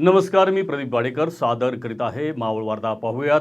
नमस्कार मी प्रदीप वाडेकर. सादर करीत आहे मावळ वार्ता. पाहूयात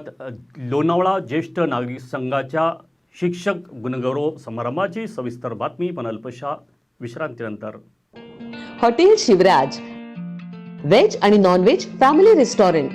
लोणावळा ज्येष्ठ नागरिक संघाच्या शिक्षक गुणगौरव समारंभाची सविस्तर बातमी पण अल्पशा विश्रांतीनंतर. हॉटेल शिवराज. व्हेज आणि नॉन व्हेज फॅमिली रेस्टॉरंट.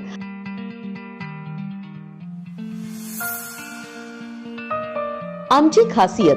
आमची खासियत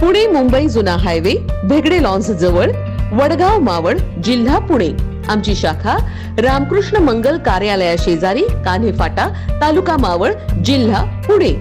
पुणे मुंबई जुना हायवे भेगडे लॉन्स जवळ वडगाव मावळ जिल्हा पुणे. आमची शाखा रामकृष्ण मंगल कार्यालया शेजारी कान्हे फाटा तालुका मावळ जिल्हा पुणे.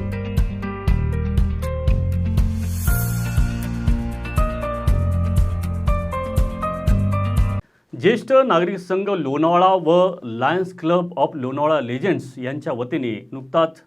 ज्येष्ठ नागरिक संघ लोणावळा व lions club of Lonavala legends यांच्या वतीने नुकताच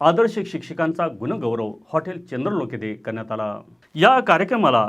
आदर्श शिक्षकांचा गुणगौरव हॉटेल चंद्रलोक येथे करण्यात आला. या कार्यक्रमाला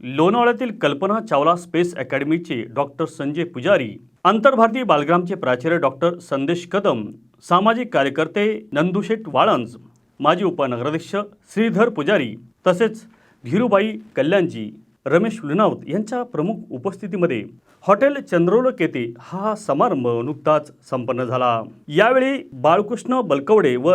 लोणावळ्यातील कल्पना चावला स्पेस अकॅडमीचे डॉक्टर संजय पुजारी आंतरभारतीय बालग्रामचे प्राचार्य डॉक्टर संदेश कदम सामाजिक कार्यकर्ते नंदुशेठ वाळंज माजी उपनगराध्यक्ष श्रीधर पुजारी तसेच धीरूबाई कल्याणजी रमेश लुनावत यांच्या प्रमुख उपस्थितीमध्ये हॉटेल चंद्रोलक येथे हा समारंभ नुकताच संपन्न झाला. यावेळी बाळकृष्ण बलकवडे व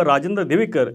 राजेंद्र देवेकर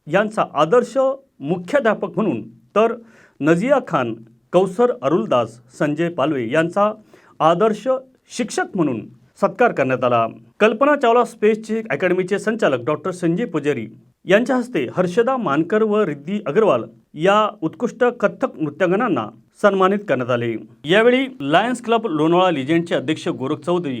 यांचा आदर्श मुख्याध्यापक म्हणून तर नजिया खान कौसर अरुलदास संजय पालवे यांचा आदर्श शिक्षक म्हणून सत्कार करण्यात आला. कल्पना चावला स्पेसचे अकॅडमीचे संचालक डॉक्टर संजय पुजारी यांच्या हस्ते हर्षदा मानकर व रिद्धी अग्रवाल या उत्कृष्ट कथ्थक नृत्यांगनांना सन्मानित करण्यात आले. यावेळी लायन्स क्लब लोणावळा लिजेंडचे अध्यक्ष गोरख चौधरी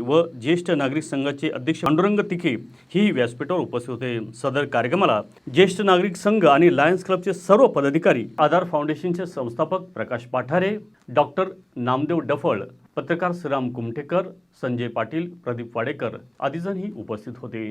व ज्येष्ठ नागरिक संघाचे अध्यक्ष पांडुरंग तिखे ही व्यासपीठावर उपस्थित होते. सदर कार्यक्रमाला ज्येष्ठ नागरिक संघ आणि लायन्स क्लबचे सर्व पदाधिकारी आधार फाउंडेशनचे संस्थापक प्रकाश पाठारे डॉक्टर नामदेव डफळ पत्रकार श्रीराम कुमठेकर संजय पाटील प्रदीप वाडेकर आदीजणही उपस्थित होते.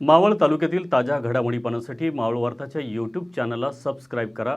मावळ तालुक्यातील ताज्या घडामोडी पाहण्यासाठी मावळ वार्ताच्या यूट्यूब चॅनलला सबस्क्राईब करा.